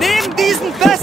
Nehmen diesen Böck!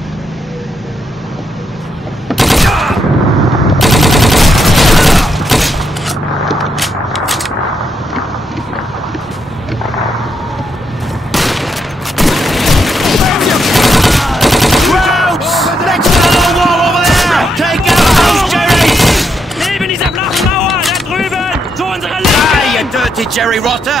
Jerry Rotter.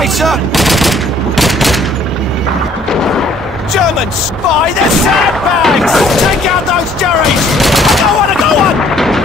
chaser! German spy, they're sandbags! Take out those jerry's! I don't want to go on!